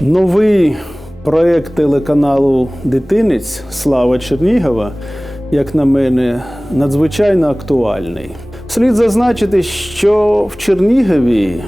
Новий проект телеканалу Дитинець Слава Чернігова, як на мене, надзвичайно актуальний. Слід зазначити, що в Чернігові,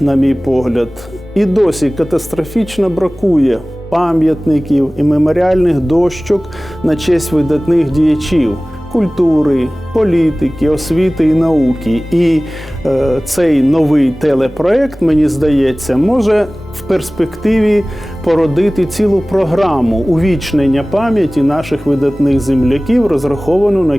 на мій погляд, і досі катастрофічно бракує пам'ятників і меморіальних дощок на честь видатних діячів культури, політики, освіти і науки. І е, цей новий телепроект, мені здається, може в перспективі породити цілу програму увічнення пам'яті наших видатних земляків, розраховану на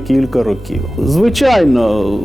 кілька років. Звичайно,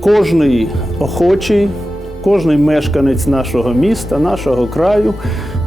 кожний охочий. Кожний мешканець нашого міста, нашого краю,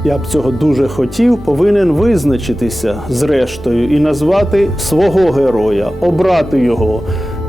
я б цього дуже хотів, повинен визначитися зрештою і назвати свого героя, обрати його.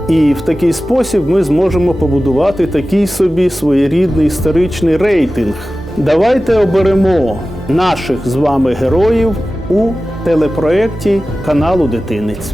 І в такий спосіб ми зможемо побудувати такий собі своєрідний історичний рейтинг. Давайте оберемо наших з вами героїв у телепроекті каналу Дитинець.